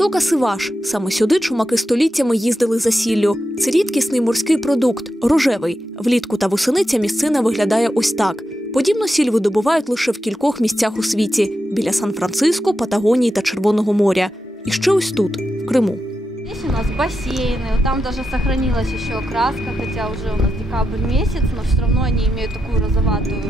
Затока Сиваш. Саме сюди чумаки століттями їздили за сіллю. Це рідкісний морський продукт, рожевий. Влітку та восени ця місцина виглядає ось так. Подібну сіль видобувають лише в кількох місцях у світі біля Сан-Франциско, Патагонії та Червоного моря. І ще ось тут, в Криму. Здесь у нас бассейны, там даже сохранилась еще краска, хотя уже у нас декабрь месяц, но все равно они имеют такую розоватую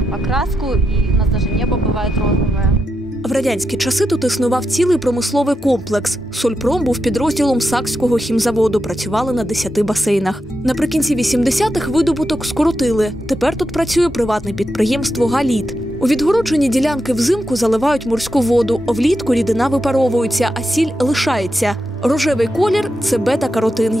окраску, и у нас даже небо бывает розовое. В радянські часи тут існував цілий промисловий комплекс. Сольпром був підрозділом Сакського хімзаводу. Працювали на 10 басейнах. Наприкінці 80-х видобуток скоротили. Тепер тут працює приватне підприємство Галіт. У відгороджені ділянки взимку заливають морську воду, влітку рідина випаровується, а сіль лишається. Рожевий колір це бета-каротин,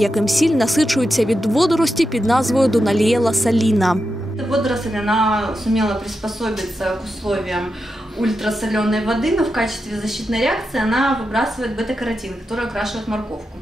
яким сіль насичується від водорості під назвою Доналієла саліна. Водоросль, она сумела приспособиться к условиям ультрасоленой воды, но в качестве защитной реакции она выбрасывает бета-каротин, который окрашивает морковку.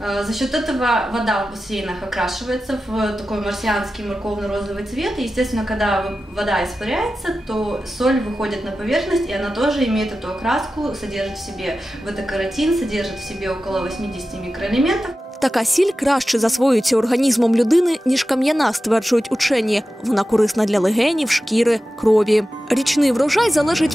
Э, За счет этого вода в бассейнах окрашивается в такой марсианский морковно-розовый цвет. И, естественно, когда вода испаряется, то соль выходит на поверхность, и она тоже имеет эту окраску, содержит в себе бета-каротин, содержит в себе около 80 микроэлементов. Така сіль краще засвоюється організмом людини, ніж кам'яна, стверджують учені. Вона корисна для легенів, шкіри, крові. Річний врожай залежить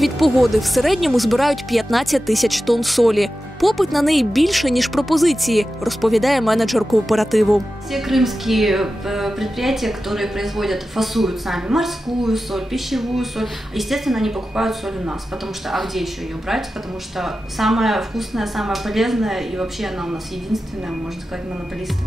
від погоди. В середньому збирають 15 тисяч тонн солі. Попит на неї більше, ніж пропозиції, розповідає менеджер кооперативу. Все крымские э, предприятия, которые производят, фасуют сами морскую соль, пищевую соль, естественно, они покупают соль у нас, потому что, а где еще ее брать? Потому что самая вкусная, самая полезная, и вообще она у нас единственная, можно сказать, монополисты.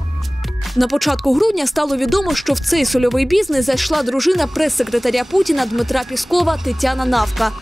На початку грудня стало відомо, що в цей сольовий бізнес зайшла дружина прес-секретаря Путіна Дмитра Піскова Тетяна Навка.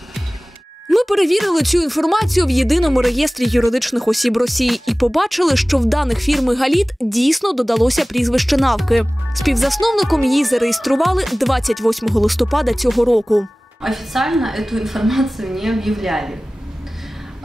Ми перевірили цю інформацію в єдиному реєстрі юридичних осіб Росії і побачили, що в даних фірми Галіт дійсно додалося прізвище Навки. Співзасновником її зареєстрували 28 листопада цього року. Офіційно цю інформацію не объявляли.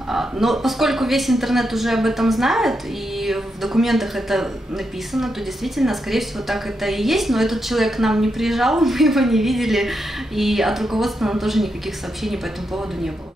А, Но поскольку весь интернет уже об этом знает, и в документах это написано, то действительно, скорее всего, так это и есть. Но этот человек к нам не приезжал, мы его не видели, и от руководства нам тоже никаких сообщений по этому поводу не было.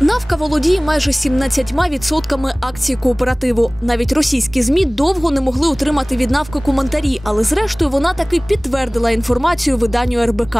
Навка володіє майже 17% акцій кооперативу. Навіть російські змі довго не могли отримати від навки коментарі, але зрештою вона таки підтвердила інформацію виданню РБК.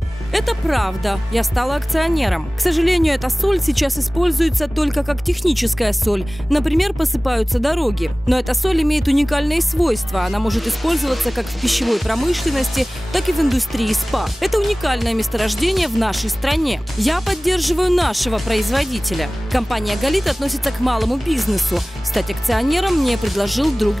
Это правда. Я стала акционером. К сожалению, эта соль сейчас используется только как техническая соль. Например, посыпаются дороги. Но эта соль имеет уникальные свойства. Она может использоваться как в пищевой промышленности, так и в индустрии СПА. Это уникальное месторождение в нашей стране. Я поддерживаю нашего производителя. Компания «Галит» относится к малому бизнесу. Стать акционером мне предложил друг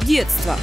детства.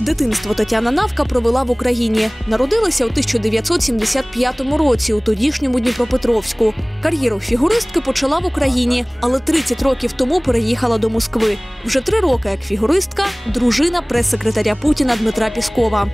Дитинство Тетяна Навка провела в Україні. Народилася у 1975 році у тодішньому Дніпропетровську. Кар'єру фігуристки почала в Україні, але 30 років тому переїхала до Москви. Вже три роки як фігуристка, дружина прес-секретаря Путіна Дмитра Піскова.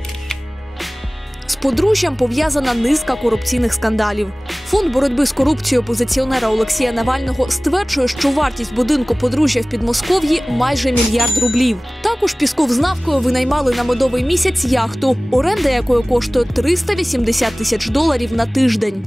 З подружжям пов'язана низка корупційних скандалів. Фонд боротьби з корупцією опозиціонера Олексія Навального стверджує, що вартість будинку подружжя в Підмосков'ї майже мільярд рублів. Також Пісков з Навкою винаймали на медовий місяць яхту, оренда якої коштує 380 тисяч доларів на тиждень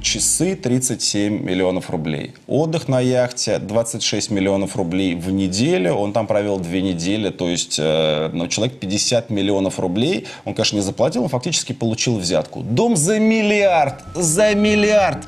Часы 37 миллионов рублей. Отдых на яхте 26 миллионов рублей в неделю. Он там провел две недели, то есть э, ну, человек 50 миллионов рублей. Он, конечно, не заплатил, он фактически получил взятку. Дом за миллиард! За миллиард!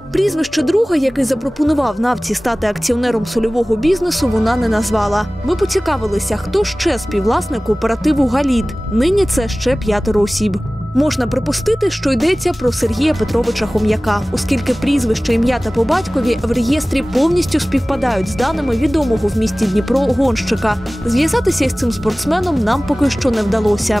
Прізвище друга, який запропонував навці стати акціонером сольового бізнесу, вона не назвала. Ми поцікавилися, хто ще співвласник кооперативу Галіт. Нині це ще п'ятеро осіб. Можна припустити, що йдеться про Сергія Петровича Хом'яка, оскільки прізвище, ім'я та по батькові в реєстрі повністю співпадають з даними відомого в місті Дніпро гонщика. Зв'язатися із цим спортсменом нам поки що не вдалося.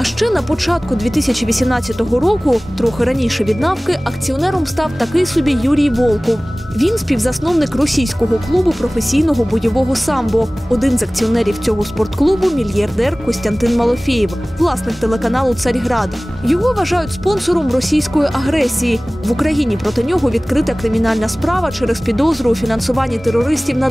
А ще на початку 2018 року, трохи раніше від навки, акціонером став такий собі Юрій Волков. Він співзасновник російського клубу професійного бойового самбо. Один з акціонерів цього спортклубу мільярдер Костянтин Малофєєв, власник телеканалу Царьград. Його вважають спонсором російської агресії. В Україні проти нього відкрита кримінальна справа через підозру у фінансуванні терористів на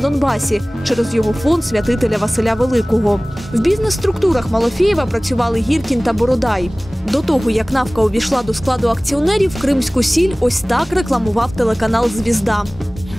Донбасі через його фонд святителя Василя Великого. В бізнес-структурах Малофієва працювали Гіркін та Бородай. До того, як Навка увійшла до складу акціонерів, кримську сіль ось так рекламував телеканал Звізда.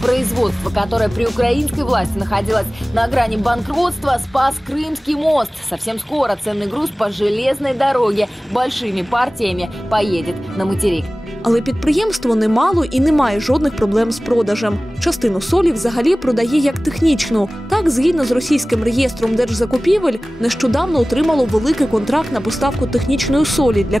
Производство, которое при украинской власти находилось на грани банкротства, спас Крымский мост. Совсем скоро ценный груз по железной дороге большими партиями поедет на материк. Але підприємство немало і не має жодних проблем з продажем. Частину солі взагалі продає як технічну. Так, згідно з російським реєстром держзакупівель, нещодавно отримало великий контракт на поставку технічної солі для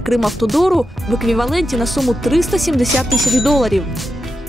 Кримавтодору в еквіваленті на суму 370 тисяч доларів.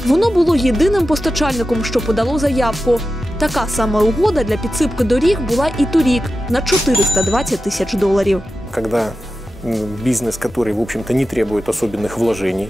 Воно було єдиним постачальником, що подало заявку. Така сама угода для підсипки доріг була і торік на 420 тисяч доларів. когда м, бизнес, который, в общем-то, не требует особенных вложений,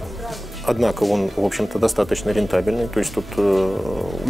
однако он, в общем-то, достаточно рентабельный, то есть тут э,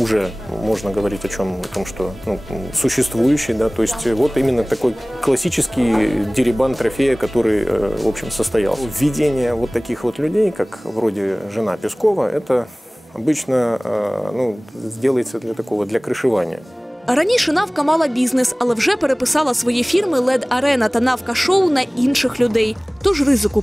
уже можно говорить о чем, о том, что ну, м, существующий, да, то есть э, вот именно такой классический дерибан трофея, который, э, в общем, состоялся. Введение вот таких вот людей, как вроде жена Пескова, это обычно э, ну, делается для такого, для крышевания. Раніше Навка мала бізнес, але вже переписала свої фірми Лед Арена та Навка Шоу на інших людей. Тож ризику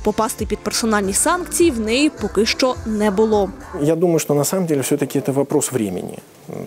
попасти під персональні санкції в неї поки що не було. Я думаю, что на самом деле все-таки это вопрос времени.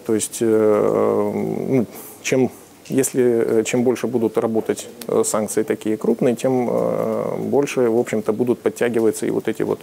То есть, э, ну, чем, если, э, чем больше будут работать э, санкции такие крупные, тем э, больше, в общем-то, будут подтягиваться и вот эти вот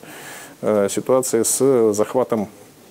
э, ситуации с захватом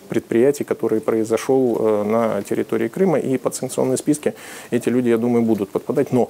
предприятий, который произошел э, на территории Крыма. И под санкционные списки эти люди, я думаю, будут подпадать. Но,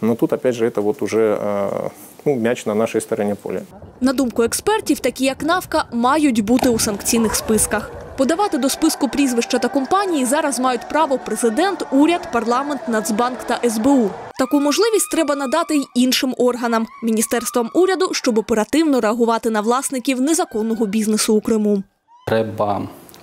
но тут, опять же, это вот уже э, ну, мяч на нашей стороне поля. На думку експертів, такі як Навка мають бути у санкційних списках. Подавати до списку прізвища та компанії зараз мають право президент, уряд, парламент, Нацбанк та СБУ. Таку можливість треба надати й іншим органам міністерствам уряду, щоб оперативно реагувати на власників незаконного бізнесу у Криму. Треба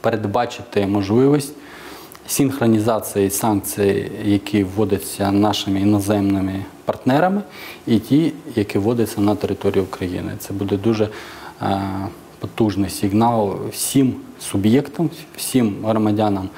передбачити можливість синхронізації санкцій, які вводяться нашими іноземними партнерами, і ті, які вводяться на територію України. Це буде дуже е, потужний сигнал всім суб'єктам, всім громадянам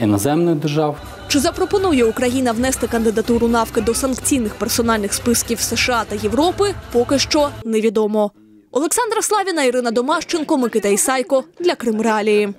іноземних держав. Чи запропонує Україна внести кандидатуру Навки до санкційних персональних списків США та Європи, поки що невідомо. Олександра Славіна, Ірина Домащенко, Микита Ісайко для Крим Реалії.